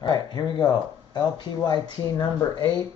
All right, here we go. LPYT number eight,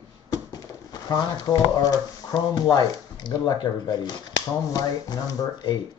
Chronicle or Chrome Light. Good luck, everybody. Chrome Light number eight.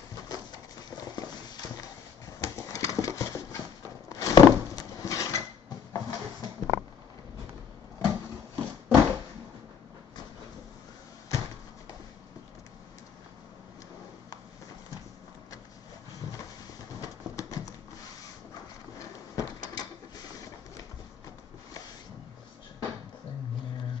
Check something here.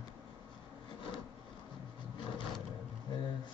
Get rid of This.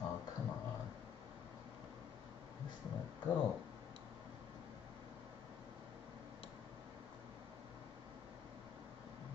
Oh, come on. Just let go.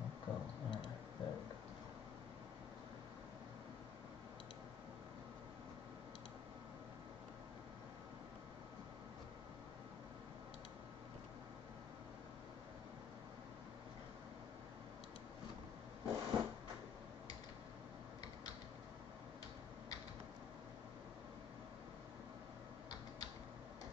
Let go. Alright, there we go.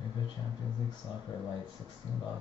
Maybe Champions League Soccer Light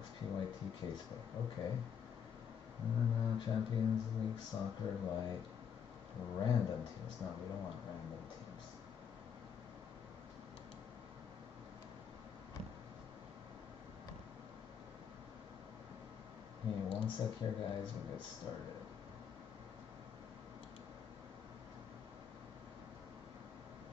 16 box PYT casebook. Okay. Uh, Champions League Soccer Light random teams. No, we don't want random teams. Hey, one sec here, guys. We'll get started.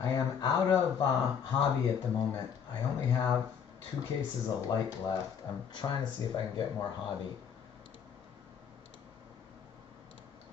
I am out of uh, hobby at the moment. I only have two cases of light left. I'm trying to see if I can get more hobby.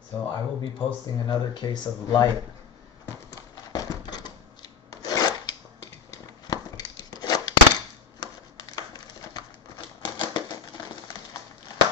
So I will be posting another case of light.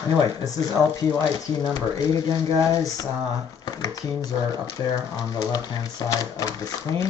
Anyway, this is LPYT number eight again, guys. Uh, the teams are up there on the left-hand side of the screen.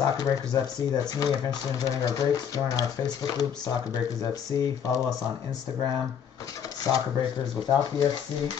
Soccer Breakers FC, that's me. If you're interested in joining our breaks, join our Facebook group, Soccer Breakers FC. Follow us on Instagram, Soccer Breakers without the FC.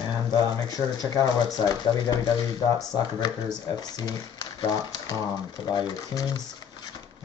And uh, make sure to check out our website, www.soccerbreakersfc.com to buy your teams.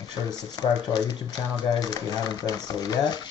Make sure to subscribe to our YouTube channel, guys, if you haven't done so yet.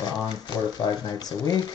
We're on four to five nights a week.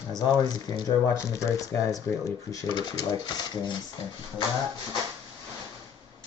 And as always, if you enjoy watching the breaks, guys, greatly appreciate it if you like the streams. Thank you for that.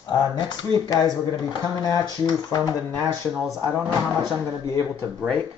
Uh, next week, guys, we're going to be coming at you from the Nationals. I don't know how much I'm going to be able to break,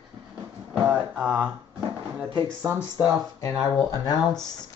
but uh, I'm going to take some stuff and I will announce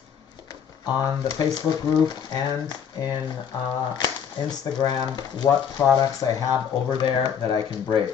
on the Facebook group and in uh, Instagram what products I have over there that I can break.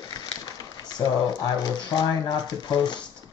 So I will try not to post.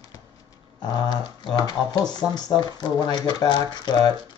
Uh, well, I'll post some stuff for when I get back, but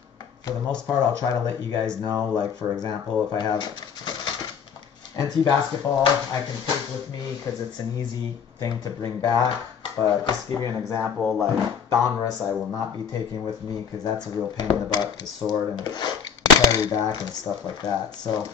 for the most part, I'll try to let you guys know. Like for example, if I have NT basketball, I can take with me because it's an easy thing to bring back. But just to give you an example, like Donruss, I will not be taking with me because that's a real pain in the butt to sort and carry back and stuff like that. So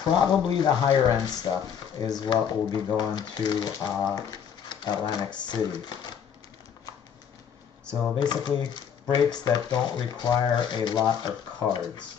probably the higher end stuff is what will be going to uh, Atlantic City. So basically, breaks that don't require a lot of cards.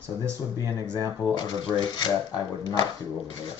So this would be an example of a break that I would not do over there.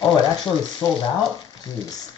Oh, it actually sold out? Jeez.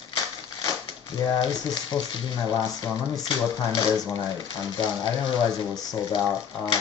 Yeah, this is supposed to be my last one. Let me see what time it is when I, I'm done. I didn't realize it was sold out. Uh,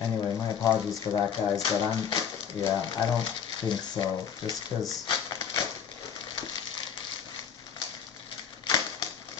anyway, my apologies for that, guys, but I'm, yeah, I don't think so. Just because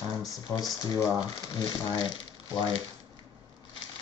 I'm supposed to uh, meet my wife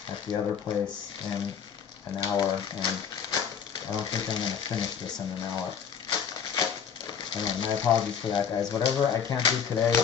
at the other place in an hour, and I don't think I'm going to finish this in an hour. Anyway, my apologies for that, guys. Whatever I can't do today,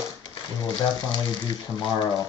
we will definitely do tomorrow.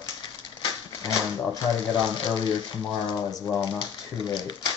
And I'll try to get on earlier tomorrow as well, not too late.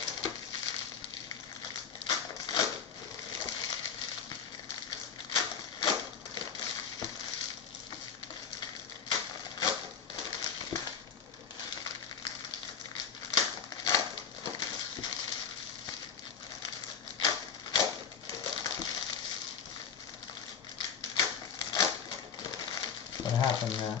What happened there?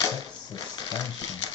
Text suspension.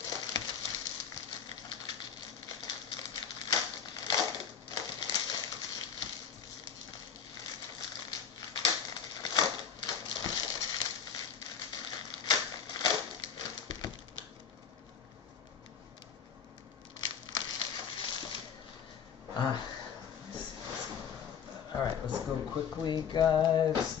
let's go quickly, guys.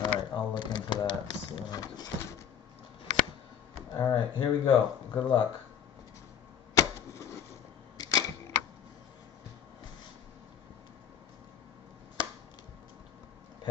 Alright, I'll look into that. Alright, here we go. Good luck.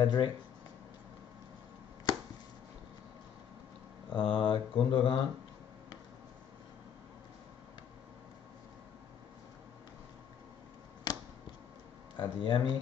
Pedri. Uh, Gundogan. Adeyemi.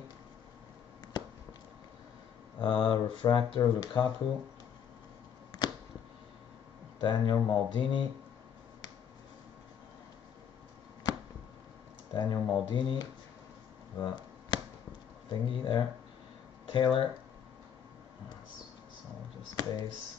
Uh, refractor Lukaku. Daniel Maldini. Daniel Maldini. The thingy there. Taylor. That's solid space.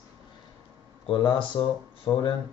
Golazo. Foden.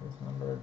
Who's numbered?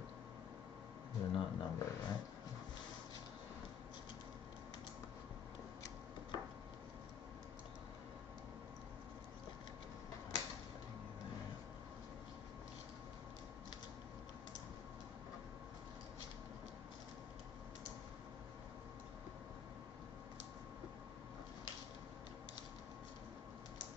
They're not numbered, right?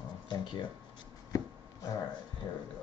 Oh, thank you. Alright, here we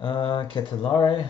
go. Uh, Ketelaere.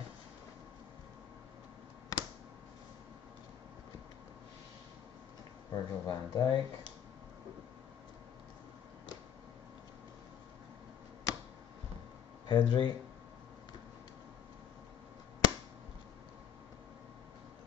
Virgil van Dijk. Pedri.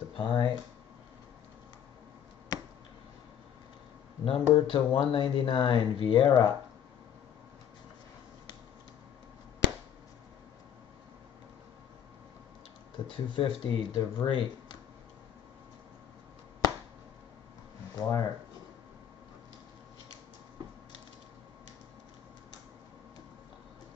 Depay. Number to 199, Vieira. To 250, de Vrij.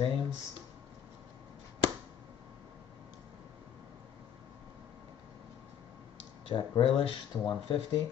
James. Jack Grealish to 150.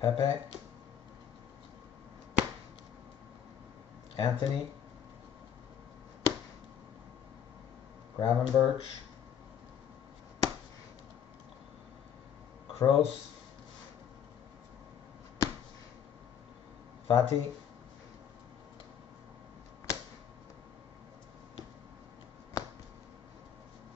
Pepe. Antony. Gravenberch. Kroos. Fati.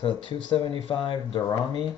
To 275, Daramy.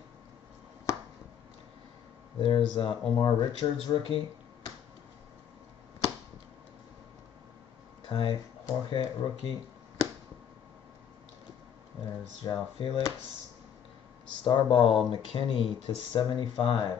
There's uh, Omar Richards rookie. Caio Jorge rookie. There's João Felix. Starball McKennie to 75.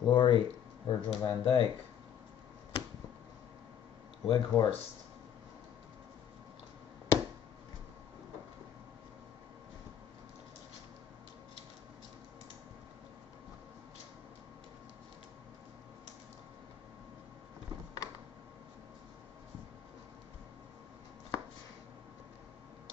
Glory Virgil van Dijk. Weghorst.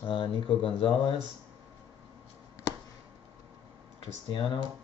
Uh, Nico Gonzalez. Cristiano.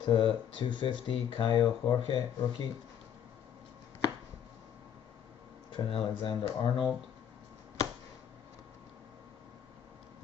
To 250, Caio Jorge, rookie. Trent Alexander Arnold.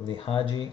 Lihadji.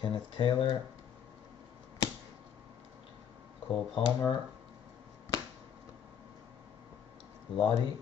Kenneth Taylor. Cole Palmer. Lottie.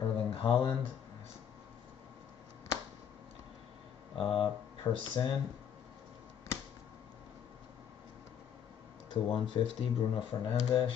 Erling Haaland. Uh, Person to 150, Bruno Fernandes.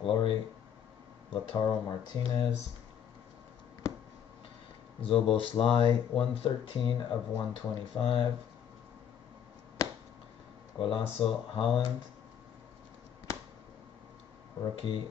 Glory Lautaro Martinez. Szoboszlai, 113 of 125. Golazo Haaland. Rookie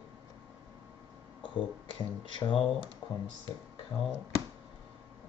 Kokenchao, Kwamsekao.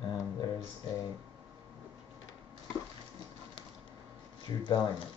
And there's a Jude Bellingham.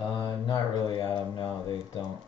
Uh, not really, Adam. No, they don't.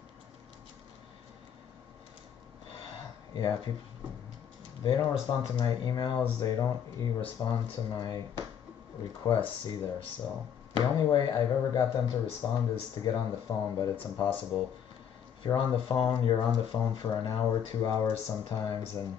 Yeah, people. They don't respond to my emails. They don't respond to my requests either. So the only way I've ever got them to respond is to get on the phone, but it's impossible. If you're on the phone, you're on the phone for an hour, two hours sometimes, and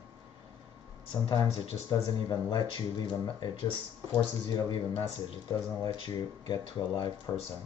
sometimes it just doesn't even let you leave a. It just forces you to leave a message. It doesn't let you get to a live person.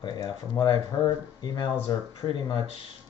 But yeah, from what I've heard, emails are pretty much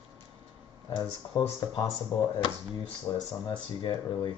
as close to possible as useless unless you get really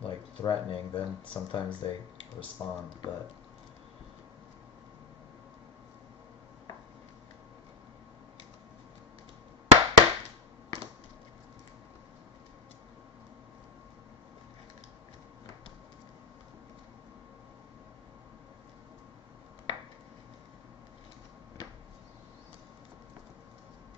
like threatening, then sometimes they respond, but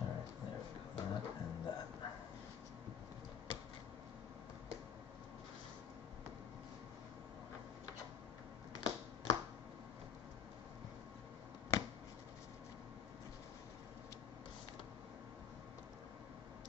alright, there we go. That and that.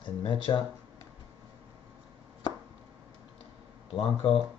And Mecha. Blanco.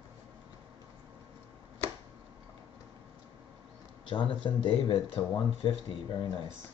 Jonathan David to 150. Very nice.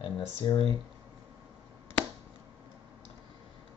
And Nasiri.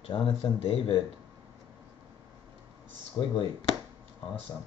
Jonathan David. Squiggly. Awesome.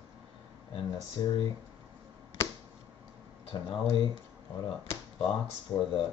and Nasiri Tonali. What a box for the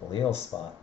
Lille spot.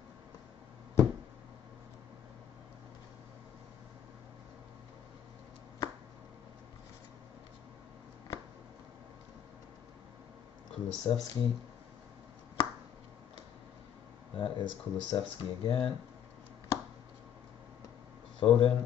Kulusevski. That is Kulusevski again. Foden.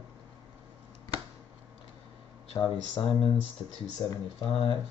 Xavi Simons to 275.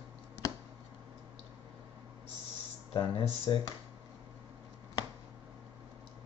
Stanisic.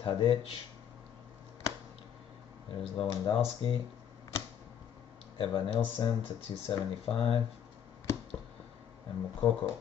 Tadic. There's Lewandowski. Evanilson to 275. And Moukoko.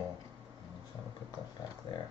cool. Try to put that back there.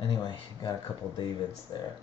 Anyway, got a couple Davids there.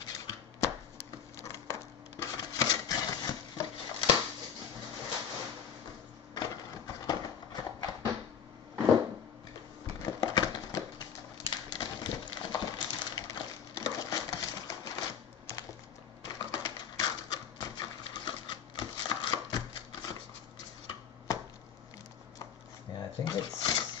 Yeah, I think it's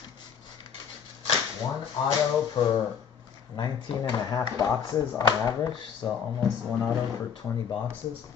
one auto per 19 and a half boxes on average, so almost one auto for 20 boxes.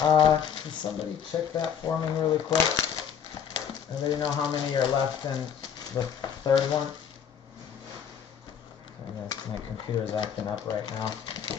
Uh, can somebody check that for me really quick? and Anybody know how many are left in the third one? My computer's acting up right now.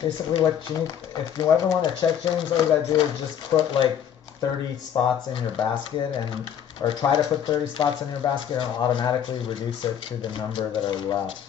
Basically, what you need, if you ever want to check James, all you gotta do is just put like 30 spots in your basket and, or try to put 30 spots in your basket and automatically reduce it to the number that are left.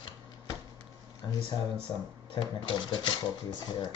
I'm just having some technical difficulties here.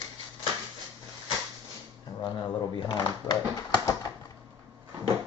I'm running a little behind, but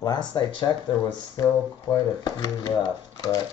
last I checked, there was still quite a few left, but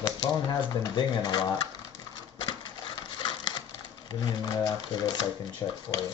the phone has been dinging a lot. Give me a minute after this, I can check for you.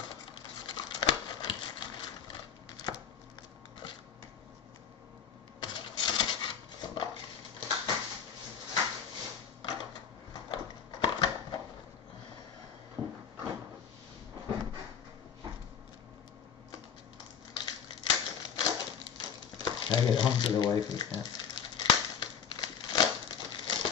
I get home to the wifey. Yeah.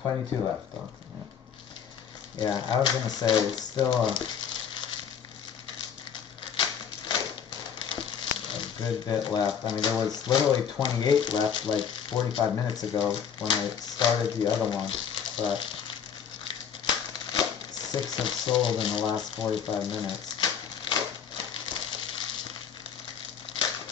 Twenty-two left, though. Yeah. yeah, I was gonna say it's still a, a good bit left. I mean, there was literally twenty-eight left like forty-five minutes ago when I started the other one, but six have sold in the last 45 minutes.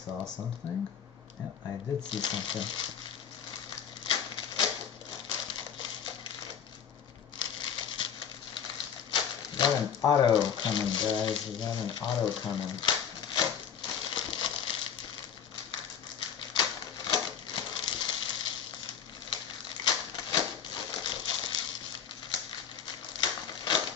Saw something. Yep, I did see something. Got an auto coming, guys. We got an auto coming.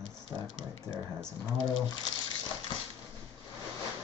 That stack right there has an auto.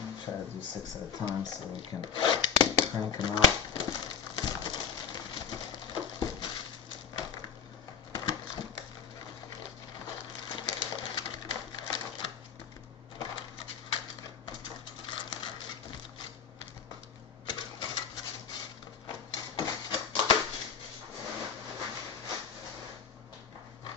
I'll Try to do six at a time so we can crank them out.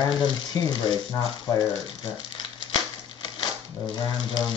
Random team break, not player. The, the random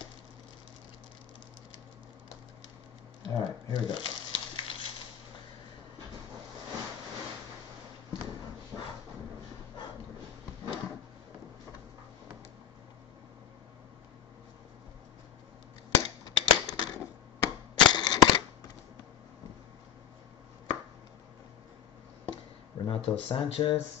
Renato Sanches,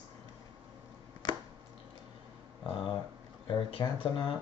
uh, Eric Cantona,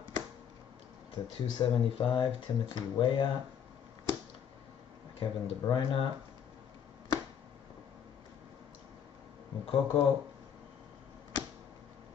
the 275, Timothy Weah, Kevin De Bruyne, Moukoko,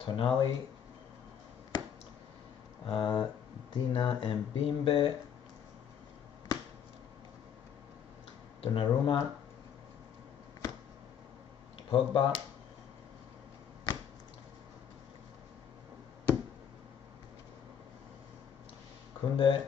Tonali, uh, Dina Ebimbe, Donnarumma, Pogba, Koundé,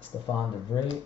Stefan de Vrij,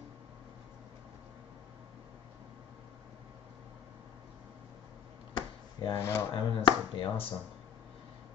Yeah, I know. Eminence would be awesome.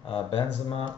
Uh, Benzema,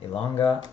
Elanga,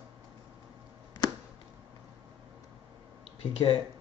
Pique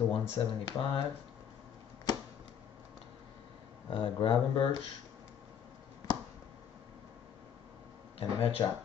to 175, uh, Gravenberch, and Mecha.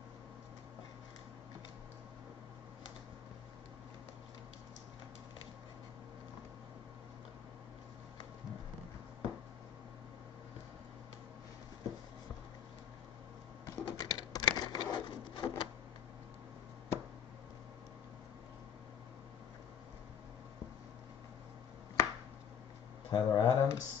Tyler Adams,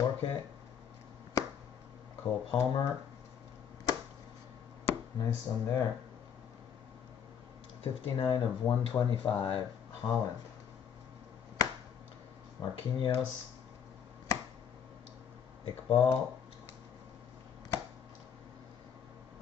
Jorge, Cole Palmer. Nice one there. 59 of 125, Haaland. Marquinhos, Iqbal,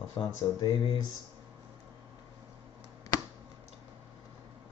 Alphonso Davies,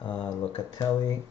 uh, Locatelli,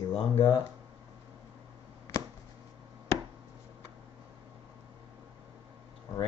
Elanga.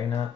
Reina.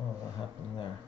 Oh, what happened there?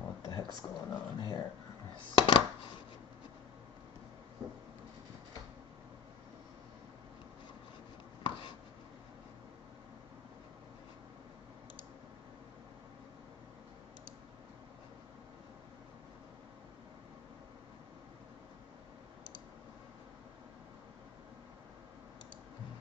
What the heck's going on here?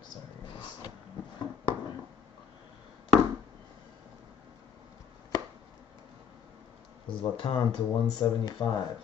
Sorry, guys. Zlatan to 175.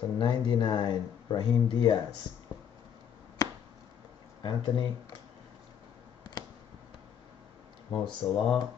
To 99, Brahim Diaz. Antony. Mo Salah.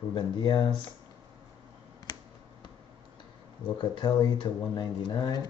Ruben Dias. Locatelli to 199.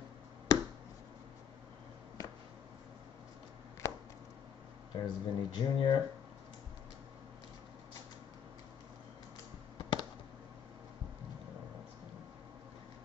There's Vinny Jr.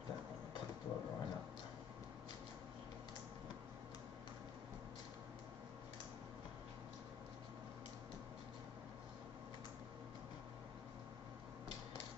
That one, top loader, why not?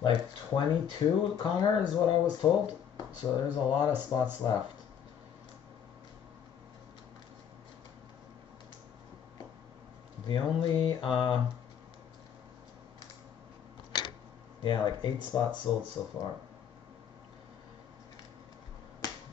Like 22, Connor, is what I was told. So there's a lot of spots left. The only, uh, yeah, like eight spots sold so far.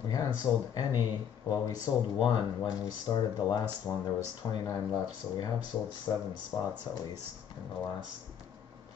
We haven't sold any, well, we sold one when we started the last one. There was 29 left, so we have sold seven spots at least in the last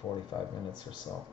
45 minutes or so.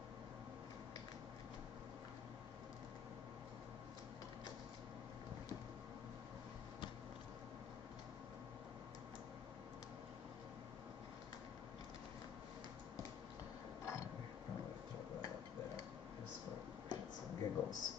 Probably throw that up there just for shits and giggles.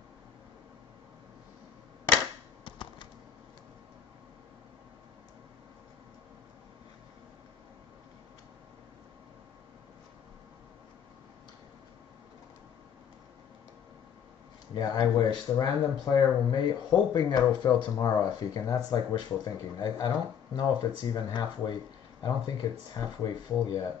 Yeah, I wish. The random player will may hoping it'll fill tomorrow if he can. That's like wishful thinking. I, I don't know if it's even halfway I don't think it's halfway full yet.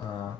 Uh,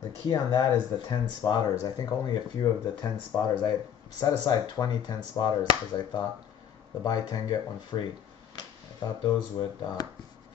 the key on that is the 10 spotters. I think only a few of the 10 spotters. I set aside 20 10 spotters because I thought the buy 10 get one free. I thought those would uh,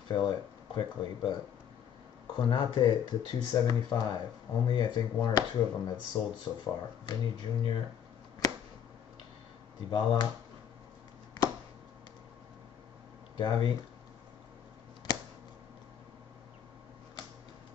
fill it quickly, but Konate to 275. Only I think one or two of them had sold so far. Vinny Jr., Dybala, Gavi,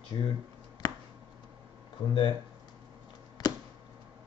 Jude, Koundé,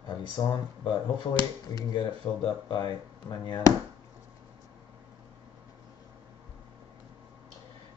Avison, but hopefully we can get it filled up by mañana.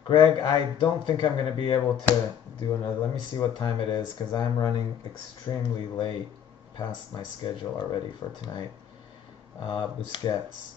Greg, I don't think I'm going to be able to do another. Let me see what time it is because I'm running extremely late past my schedule already for tonight. Uh, Busquets.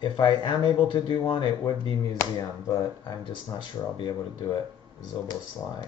If I am able to do one, it would be museum, but I'm just not sure I'll be able to do it. Zobo Sly.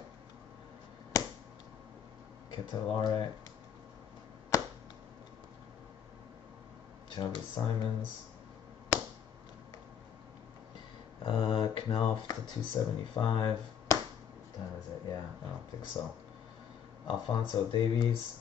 Ketelaere. Xavi Simons. Uh, Knopf to 275. That is it, yeah, I don't think so. Alphonso Davies.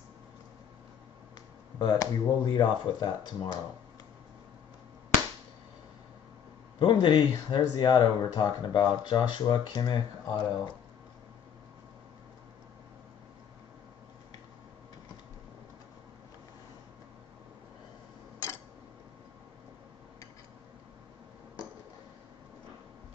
But we will lead off with that tomorrow. Boom diddy, there's the auto we we're talking about. Joshua Kimmich auto.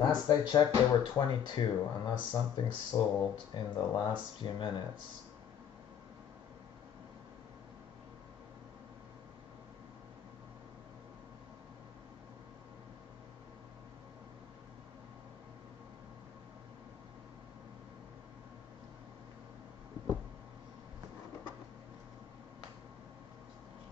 Last I checked, there were 22, unless something sold in the last few minutes.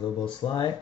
Szoboszlai.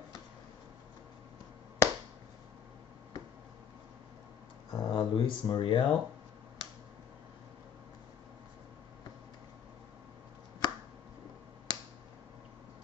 Uh, Luis Muriel.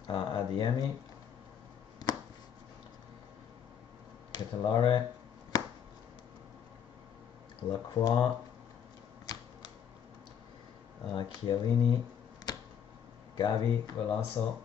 Uh, Adeyemi. Ketelaere. Lacroix. Uh, Chiellini. Gavi Veloso.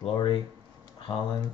Glory, Haaland,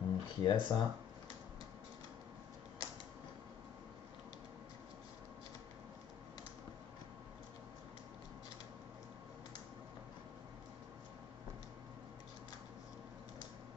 and Chiesa.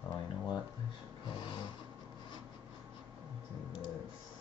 Oh, you know what? I should probably do this.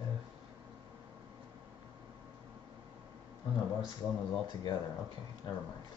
EF. Oh no, Barcelona's all together. Okay, never mind.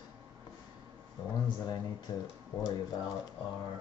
The ones that I need to worry about are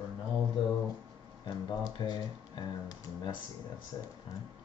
Ronaldo, Mbappe, and Messi. That's it, right?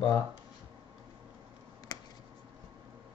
Pogba,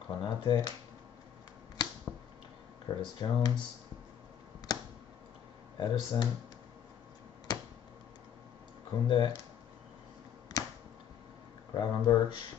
Konate, Curtis Jones, Ederson, Koundé, Gravenberch,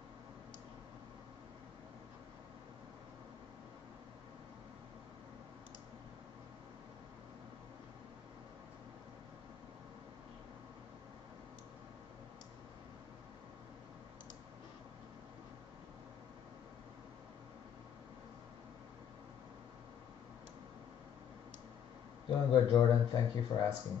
Doing good, Jordan. Thank you for asking.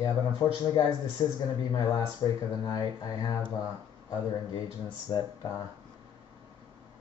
Yeah, but unfortunately, guys, this is going to be my last break of the night. I have uh, other engagements that uh,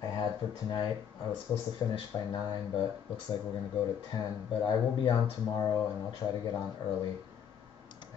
I had for tonight. I was supposed to finish by 9, but looks like we're going to go to 10. But I will be on tomorrow, and I'll try to get on early,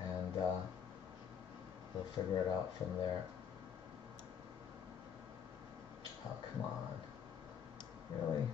and uh, we'll figure it out from there. Oh, come on. Really?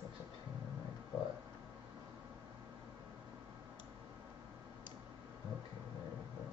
Such a pain in my butt. Okay, there we go.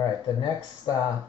All right, the next uh,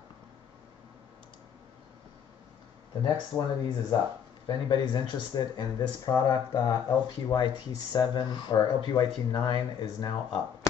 the next one of these is up. If anybody's interested in this product, uh, LPYT7 or LPYT9 is now up.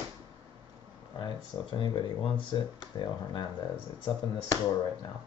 All right, so if anybody wants it, Theo Hernandez, it's up in the store right now.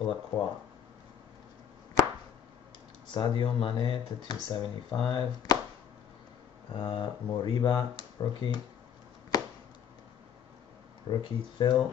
Lacroix. Sadio Mane to 275. Uh, Moriba, rookie. Rookie Phil.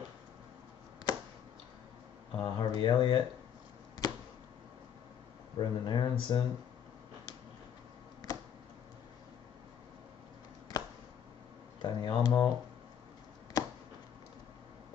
Uh, Harvey Elliott. Brenden Aaronson. Dani Olmo.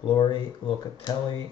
Glory Locatelli.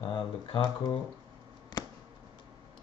Uh, Lukaku.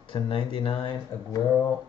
1099 Aguero.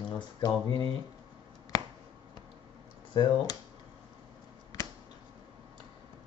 Uh, Scalvini. Phil.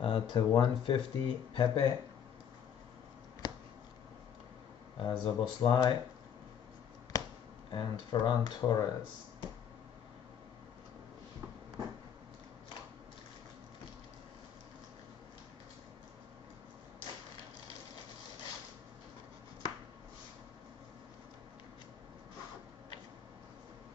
Uh, to 150 Pepe. Uh, Szoboszlai. And Ferran Torres.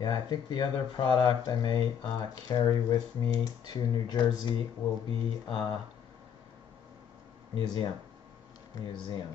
Yeah, I think the other product I may uh, carry with me to New Jersey will be uh, museum. Museum.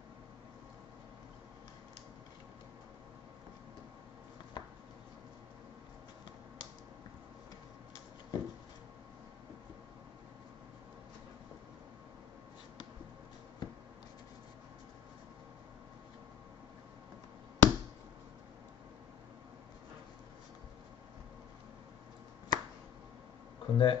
Koundé.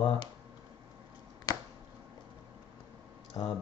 Dybala. Uh,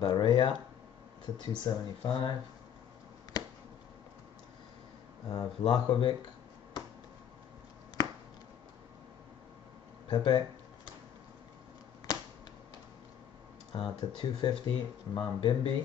to 275. Uh, Vlahovic. Pepe. Uh, to 250. Mambimbi.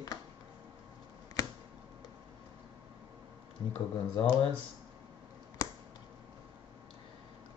Nico Gonzalez.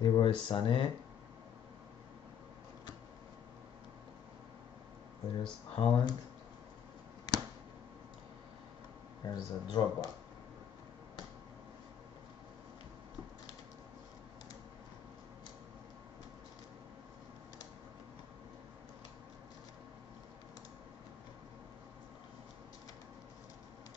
Leroy Sané. There's Haaland. There's a Drogba.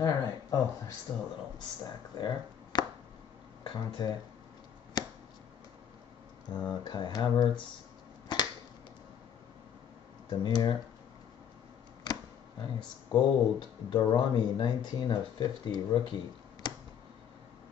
All right. Oh, there's still a little stack there. Conte. Uh, Kai Havertz. Demir. Nice. Gold. Daramy, 19 of 50, rookie.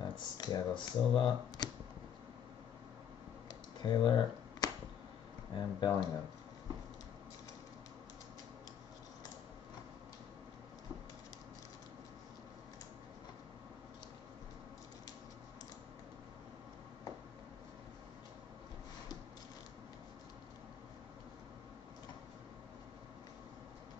That's Thiago Silva. Taylor. And Bellingham.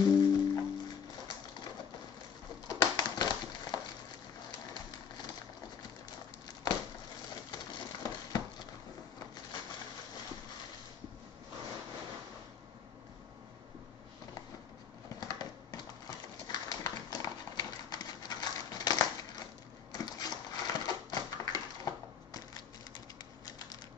Mm-hmm.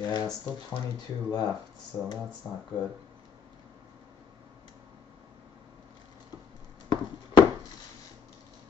Yeah, still 22 left, so that's not good.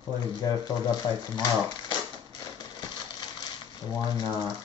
Hopefully we can get it filled up by tomorrow. The one uh,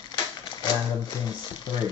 random teams three.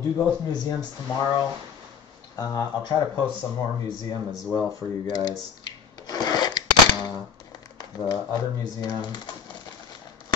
We'll do both museums tomorrow. Uh, I'll try to post some more museum as well for you guys. Uh, the other museum,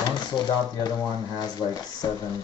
one sold out, the other one has like seven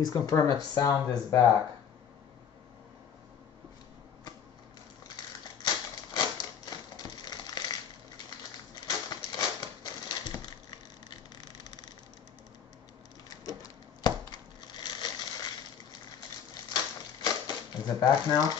Please confirm if sound is back. Is it back now?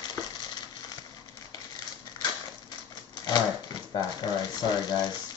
Alright, it's back. Alright, sorry guys.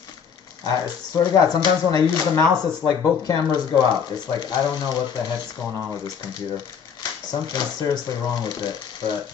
I swear to God, sometimes when I use the mouse, it's like both cameras go out. It's like, I don't know what the heck's going on with this computer. Something's seriously wrong with it, but...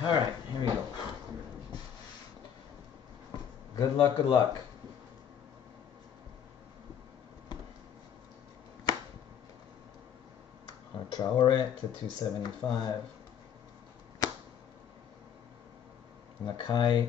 All right, here we go. Good luck, good luck. Uh, Traore to 275. Nakai.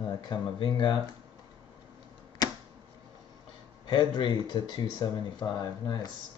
Uh, Camavinga. Pedri to 275. Nice.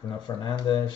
Bruno Fernandes.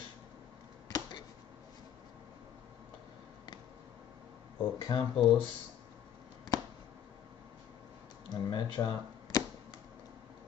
Ocampos and Mecha,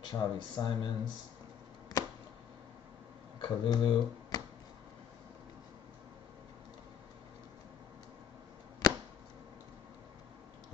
Xavi Simons, Kalulu,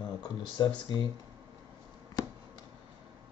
uh, Kulusevski,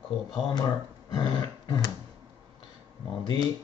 Cole Palmer, Maldi,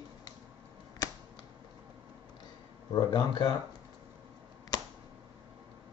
Raganka,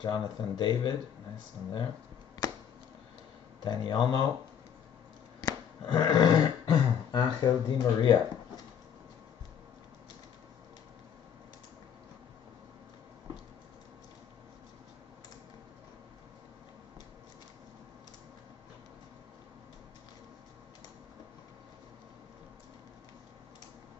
Jonathan David, nice one there. Dani Olmo. Angel Di Maria.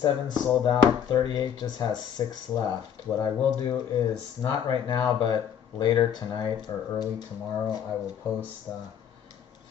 37 sold out, 38 just has six left. What I will do is, not right now, but later tonight or early tomorrow, I will post uh,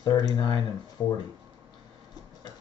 39 and 40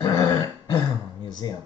museum.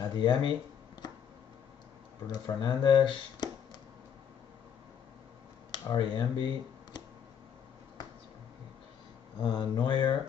Adeyemi, Bruno Fernandes, Ariembi, uh, Neuer,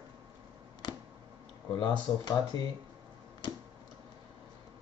Golazo Fati,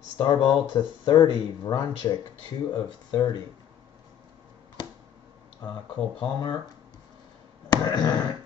Starball to 30, Vranchik, 2 of 30. Uh, Cole Palmer.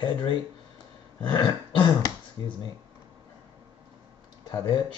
Pedri. Excuse me. Tadic.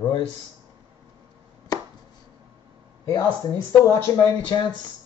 Reus. Hey, Austin, you still watching by any chance?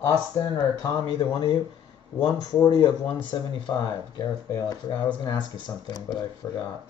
Austin or Tom, either one of you? 140 of 175. Gareth Bale. I forgot. I was going to ask you something, but I forgot.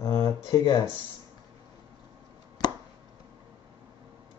Uh, Tigas.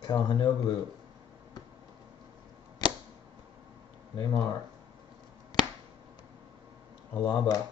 Calhanoglu. Neymar. Alaba.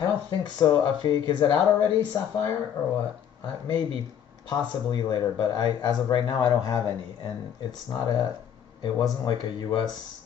I don't think so, Afik. Is it out already, Sapphire, or what? Uh, maybe, possibly later, but I, as of right now, I don't have any, and it's not a, it wasn't like a U.S.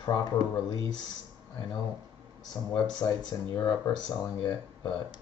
proper release. I know some websites in Europe are selling it, but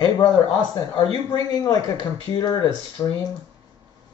Hey, brother Austin, are you bringing like a computer to stream?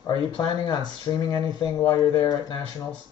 Are you planning on streaming anything while you're there at Nationals?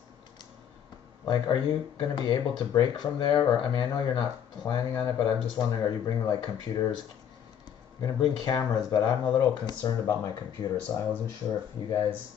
Like, are you going to be able to break from there? Or, I mean, I know you're not planning on it, but I'm just wondering, are you bringing like computers? I'm going to bring cameras, but I'm a little concerned about my computer, so I wasn't sure if you guys.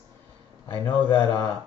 I know that uh,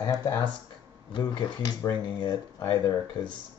I have to ask Luke if he's bringing it either, because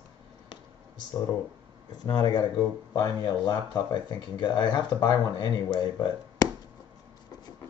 just a little if not, I gotta go buy me a laptop, I think, and get. I have to buy one anyway, but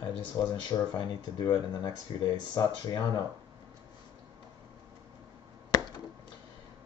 I just wasn't sure if I need to do it in the next few days. Satriano.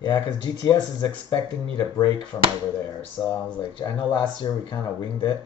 Yeah, because GTS is expecting me to break from over there. So I was like, I know last year we kind of winged it.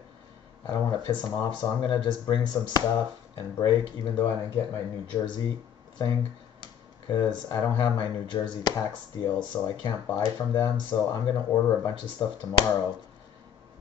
I don't want to piss them off, so I'm gonna just bring some stuff and break, even though I didn't get my New Jersey thing because I don't have my New Jersey tax deal, so I can't buy from them. So I'm gonna order a bunch of stuff tomorrow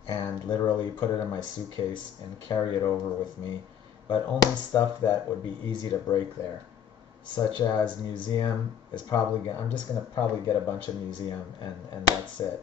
and literally put it in my suitcase and carry it over with me, but only stuff that would be easy to break there, such as museum is probably. going I'm just gonna probably get a bunch of museum and and that's it.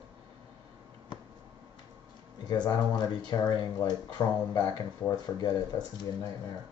Because I don't want to be carrying like Chrome back and forth. Forget it. That's gonna be a nightmare.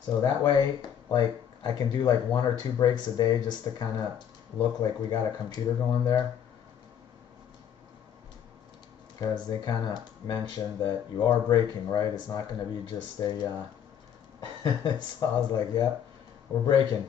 So that way, like I can do like one or two breaks a day just to kind of look like we got a computer going there. Because they kind of mentioned that you are breaking, right? It's not going to be just a. Uh... so I was like, yeah, we're breaking.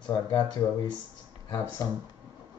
So I've got to at least have some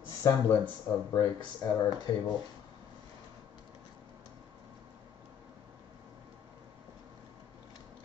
semblance of breaks at our table.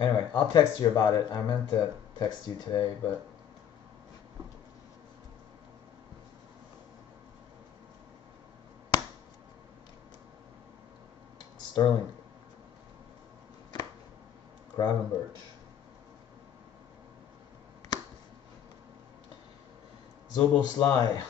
Anyway, I'll text you about it. I meant to text you today, but Sterling, Gravenberch, Sly.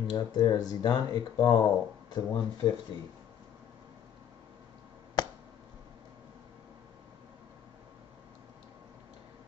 You got there Zidane Iqbal to 150.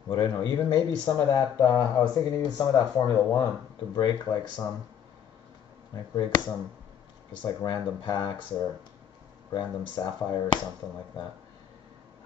Moreno, even maybe some of that, uh, I was thinking even some of that Formula One could break like some, might break some, just like random packs or random sapphire or something like that.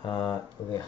Uh, the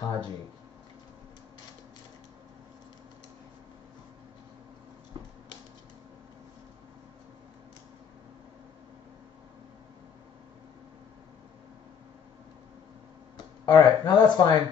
All right, now that's fine.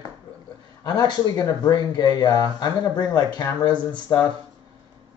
I'm actually gonna bring a. am uh, gonna bring like cameras and stuff.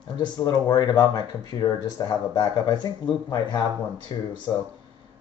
I'm just a little worried about my computer just to have a backup. I think Luke might have one too, so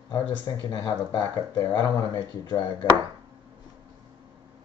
I was just thinking to have a backup there. I don't want to make you drag. Uh,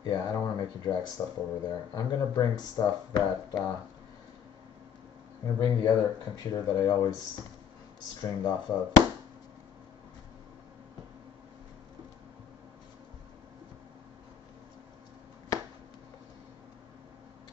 yeah, I don't want to make you drag stuff over there. I'm gonna bring stuff that. Uh, I'm gonna bring the other computer that I always streamed off of.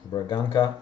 Braganca,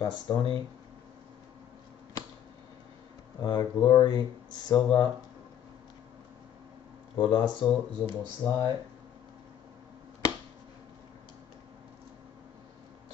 Bastoni, uh, Glory Silva, Golazo Szoboszlai,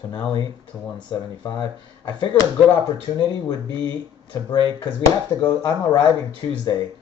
Tonali to 175. I figure a good opportunity would be to break because we have to go. I'm arriving Tuesday.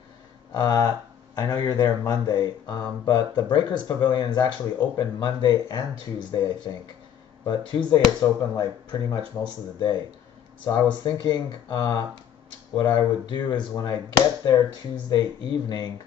Uh, I know you're there Monday, um, but the Breakers Pavilion is actually open Monday and Tuesday, I think. But Tuesday it's open like pretty much most of the day. So I was thinking uh, what I would do is when I get there Tuesday evening,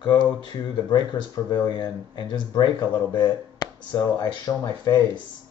go to the Breakers Pavilion and just break a little bit so I show my face.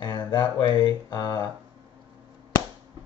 And that way, uh,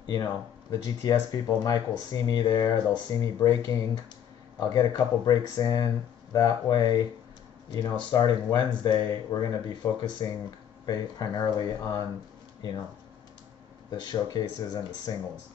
you know, the GTS people, Mike, will see me there. They'll see me breaking. I'll get a couple breaks in. That way, you know, starting Wednesday, we're going to be focusing primarily on, you know, the showcases and the singles.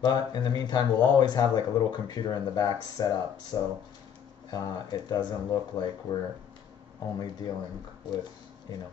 But in the meantime, we'll always have like a little computer in the back set up so uh, it doesn't look like we're only dealing with, you know.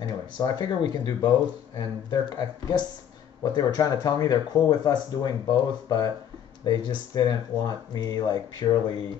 Anyway, so I figure we can do both, and they're, I guess what they were trying to tell me, they're cool with us doing both, but they just didn't want me like purely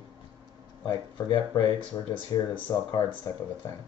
like forget breaks, we're just here to sell cards type of a thing.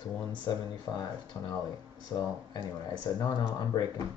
To 175 Tonali. So anyway, I said, no, no, I'm breaking.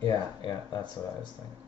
Yeah, yeah, that's what I was thinking.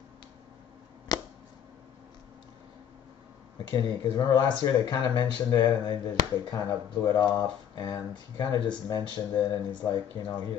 McKennie, because remember last year they kind of mentioned it and they just, they kind of blew it off, and he kind of just mentioned it, and he's like, you know, he,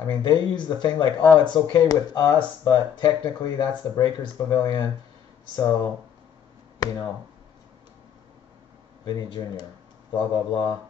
I mean, they use the thing like, oh, it's okay with us, but technically that's the Breakers Pavilion, so, you know, Vinny Jr. Blah blah blah.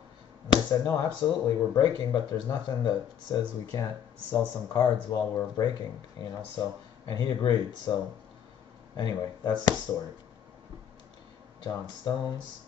And I said, no, absolutely, we're breaking, but there's nothing that says we can't sell some cards while we're breaking, you know. So, and he agreed. So, anyway, that's the story. John Stones,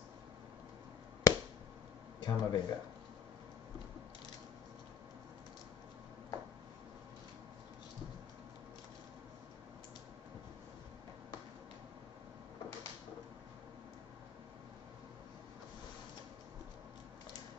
Camavinga.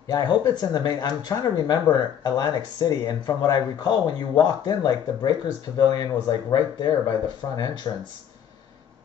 Yeah, I hope it's in the main. I'm trying to remember Atlantic City, and from what I recall, when you walked in, like the Breakers Pavilion was like right there by the front entrance.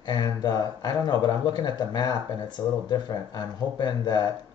And uh, I don't know, but I'm looking at the map, and it's a little different. I'm hoping that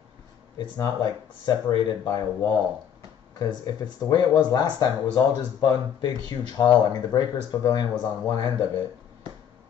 it's not like separated by a wall, because if it's the way it was last time, it was all just one big huge hall. I mean, the Breakers Pavilion was on one end of it,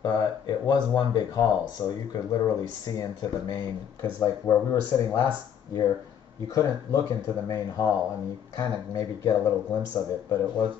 but it was one big hall, so you could literally see into the main. Because like where we were sitting last year you couldn't look into the main hall. Mean, you kind of maybe get a little glimpse of it, but it was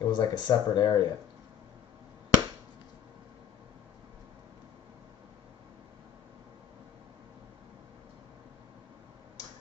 it was like a separate area.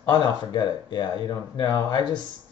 Oh no, forget it. Yeah, you don't. No, I just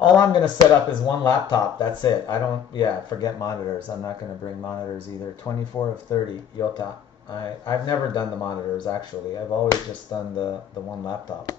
all I'm gonna set up is one laptop. That's it. I don't. Yeah, forget monitors. I'm not gonna bring monitors either. 24 of 30 Jota. I, I've never done the monitors actually. I've always just done the, the one laptop.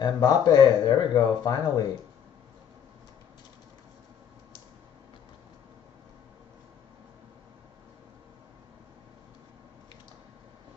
Mbappe, there we go, finally.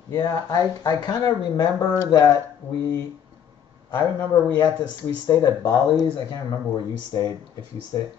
Yeah, I, I kind of remember that we, I remember we had to, we stayed at Bally's. I can't remember where you stayed, if you stayed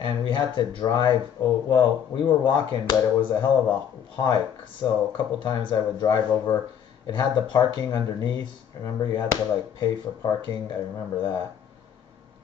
and we had to drive. Oh, well, we were walking, but it was a hell of a hike. So a couple times I would drive over. It had the parking underneath. Remember, you had to like pay for parking. I remember that.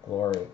Glory.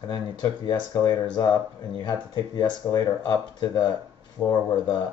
And then you took the escalators up, and you had to take the escalator up to the floor where the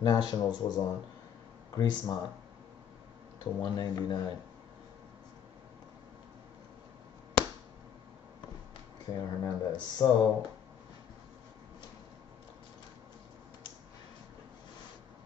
Nationals was on. Griezmann to 199. Theo Hernandez. So,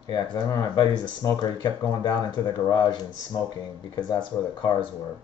yeah, because I remember my buddy's a smoker. He kept going down into the garage and smoking because that's where the cars were.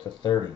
To 30.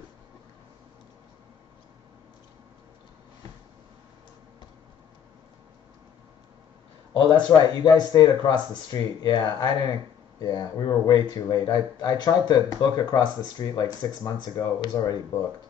Oh, that's right. You guys stayed across the street. Yeah, I didn't yeah, we were way too late. I, I tried to book across the street like six months ago. It was already booked.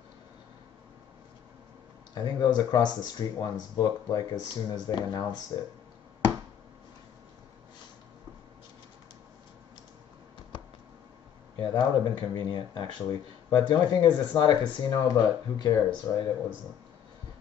I think those across the street ones booked like as soon as they announced it. Yeah, that would have been convenient actually. But the only thing is, it's not a casino. But who cares, right? It was.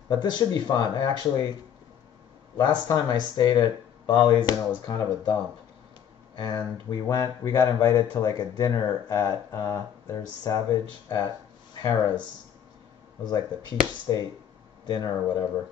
But this should be fun. I actually, last time I stayed at Bally's and it was kind of a dump. And we went, we got invited to like a dinner at, uh, there's Savage at Harrah's. It was like the Peach State dinner or whatever.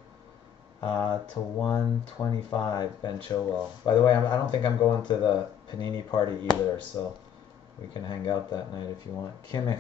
Uh, to 125 Ben Chilwell. By the way, I'm, I do not think I'm going to the Panini party either, so we can hang out that night if you want. Kimmich.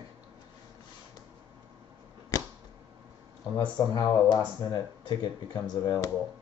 Unless somehow a last minute ticket becomes available.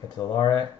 Get to the.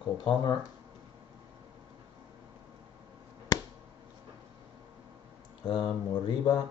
Cole Palmer. Uh, Moriba.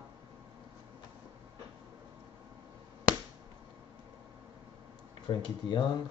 Frankie de Jong.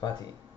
Fati.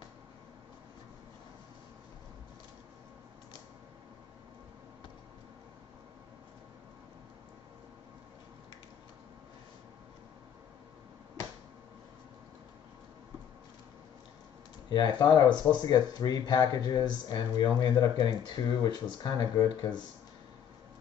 Yeah, I thought I was supposed to get three packages, and we only ended up getting two, which was kind of good because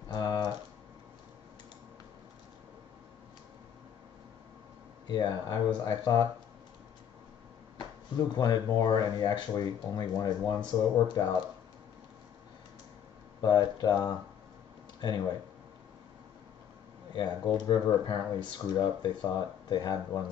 uh, yeah, I was I thought Luke wanted more, and he actually only wanted one, so it worked out. But uh, anyway, yeah, Gold River apparently screwed up. They thought they had one,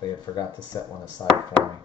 they had forgot to set one aside for me.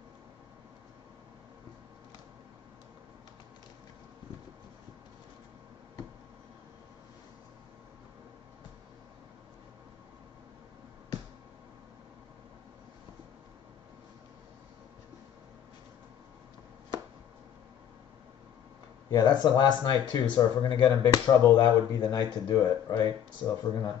Yeah, that's the last night too. So if we're gonna get in big trouble, that would be the night to do it, right? So if we're gonna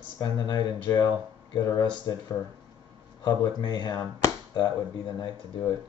spend the night in jail, get arrested for public mayhem, that would be the night to do it.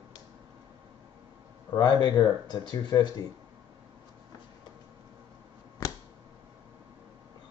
Reibiger to 250.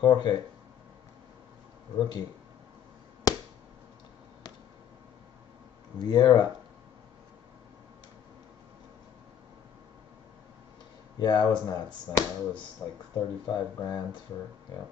Jorge, rookie. Vieira, Yeah, it was nuts. Uh, it was like 35 grand for, yeah.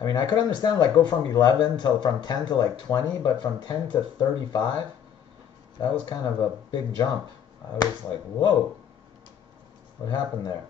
I mean, I could understand like go from 11 to from 10 to like 20, but from 10 to 35, that was kind of a big jump. I was like, whoa, what happened there?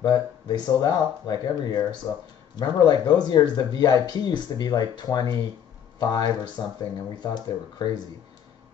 But they sold out like every year. So remember, like those years, the VIP used to be like 25 or something, and we thought they were crazy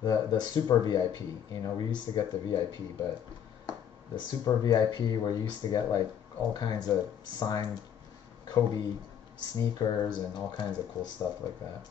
the the super VIP. You know, we used to get the VIP, but the super VIP you used to get like all kinds of signed Kobe sneakers and all kinds of cool stuff like that.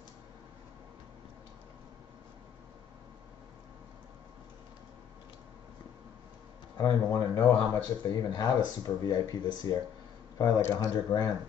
I don't even want to know how much if they even have a super VIP this year. Probably like a hundred grand.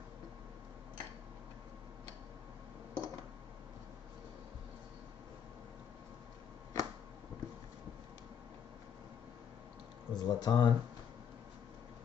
Zlatan,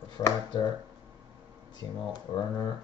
Refractor, Timo Werner,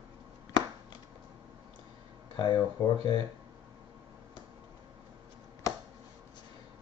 Caio Jorge,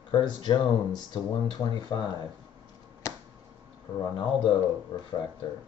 Curtis Jones to 125, Ronaldo Refractor,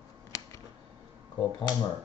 Cole Palmer,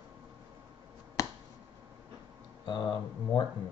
um, Morton,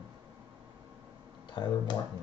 Tyler Morton.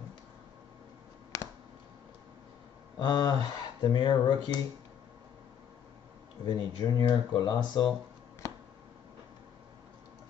Uh, Demir rookie. Vinny Jr. Golazo.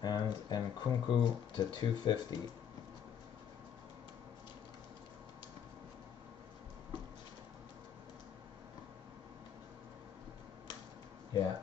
And Nkunku to 250. Yeah. Mm-hmm.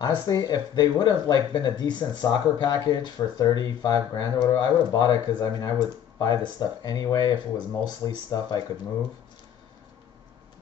Honestly, if they would have like been a decent soccer package for thirty five grand or whatever, I would have bought it because I mean I would buy the stuff anyway if it was mostly stuff I could move.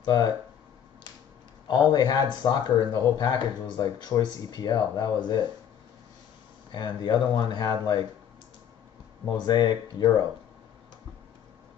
But all they had soccer in the whole package was like choice EPL. That was it. And the other one had like mosaic Euro.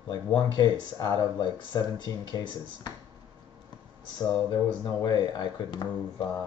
like one case out of like 17 cases. So there was no way I could move, uh,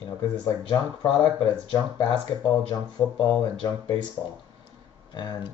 you know, because it's like junk product, but it's junk basketball, junk football, and junk baseball. And,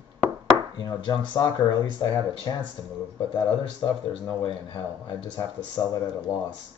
you know, junk soccer, at least I have a chance to move. But that other stuff, there's no way in hell. I just have to sell it at a loss.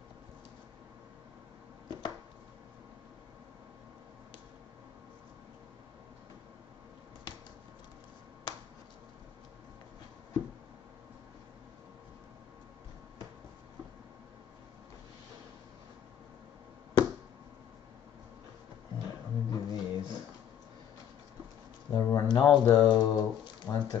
Ronaldo went to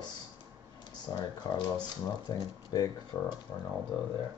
Carlos. Sorry, Carlos. Nothing big for Ronaldo there.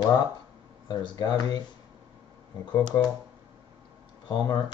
Delap, there's Gavi, Moukoko, Palmer,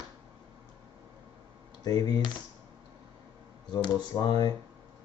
Davies, Szoboszlai,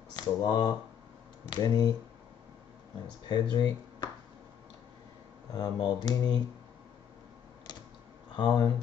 Salah, Vinny, there's Pedri, uh, Maldini, Haaland,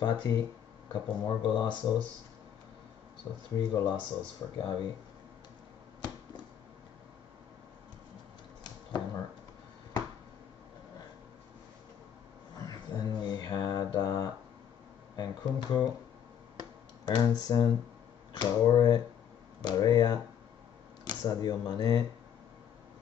Fati, a couple more golazos. So three golazos for Gavi. Palmer. Then we had uh, Nkunku, Aaronson, Traore, Barea, Sadio Mane,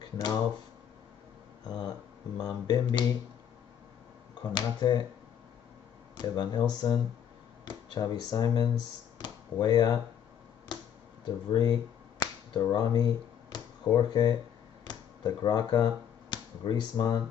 Knauf, uh, Mambimbi, Konate, Evanilson, Xavi Simons, Weah, DeVry, Daramy, Jorge, De Graca, Griezmann,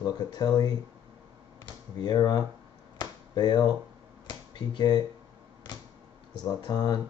Locatelli, Vieira, Bale, Pique, Zlatan,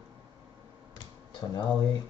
Tonali,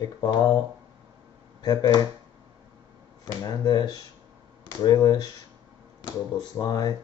Iqbal, Pepe, Fernandes, Grealish, Sly,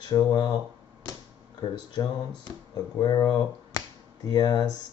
Chilwell, Curtis Jones, Aguero, Diaz,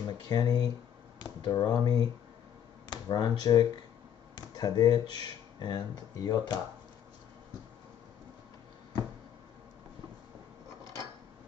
McKennie, Daramy, Vranchik, Tadic, and Jota.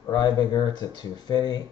Rybiger to 250.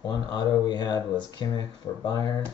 One auto we had was Kimmich for Bayern.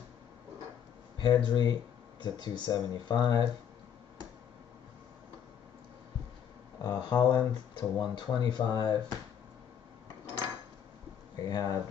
Pedri to 275. Uh, Haaland to 125. We had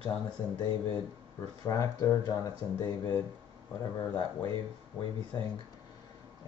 Jonathan David Refractor, Jonathan David, whatever that wave wavy thing,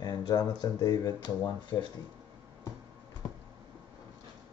and Jonathan David to 150.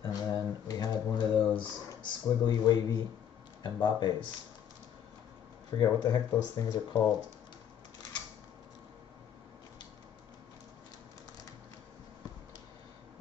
And then we had one of those squiggly wavy Mbappe's. Forget what the heck those things are called.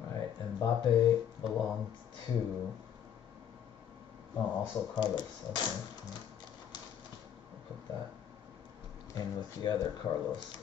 Alright, Mbappe belonged to Oh also Carlos, okay I'll put that in with the other Carlos.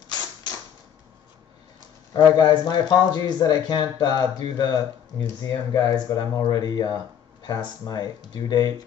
All right, guys, my apologies that I can't uh, do the museum, guys, but I'm already uh, past my due date.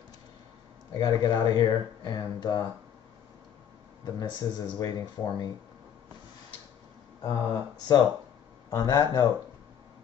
I got to get out of here, and uh, the missus is waiting for me. Uh, so, on that note,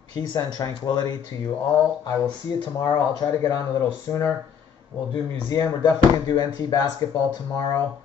peace and tranquility to you all. I will see you tomorrow. I'll try to get on a little sooner. We'll do museum. We're definitely going to do NT basketball tomorrow.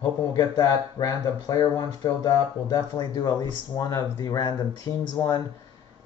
Hoping we'll get that random player one filled up. We'll definitely do at least one of the random teams one.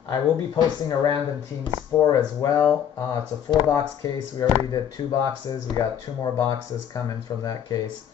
I will be posting a random teams four as well. Uh, it's a four box case. We already did two boxes. We got two more boxes coming from that case.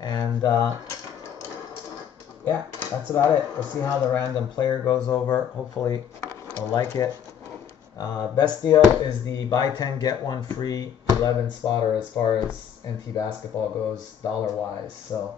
And uh, yeah, that's about it. We'll see how the random player goes over. Hopefully, I'll like it. Uh, best deal is the buy 10 get one free 11 spotter as far as NT basketball goes dollar wise. So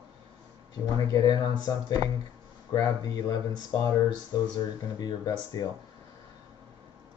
if you want to get in on something, grab the 11 spotters. Those are going to be your best deal.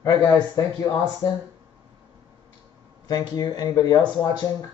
All right, guys. Thank you, Austin. Thank you. Anybody else watching?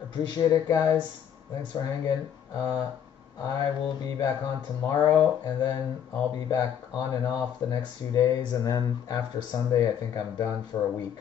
Appreciate it, guys. Thanks for hanging. Uh, I will be back on tomorrow, and then I'll be back on and off the next few days, and then after Sunday, I think I'm done for a week.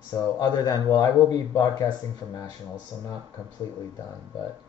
So other than well, I will be broadcasting from Nationals, so not completely done, but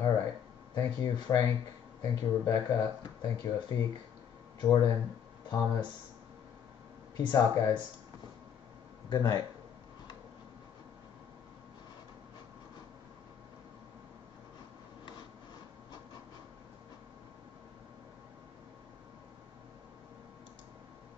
all right. Thank you, Frank. Thank you, Rebecca. Thank you, Afik, Jordan, Thomas. Peace out, guys. Good night.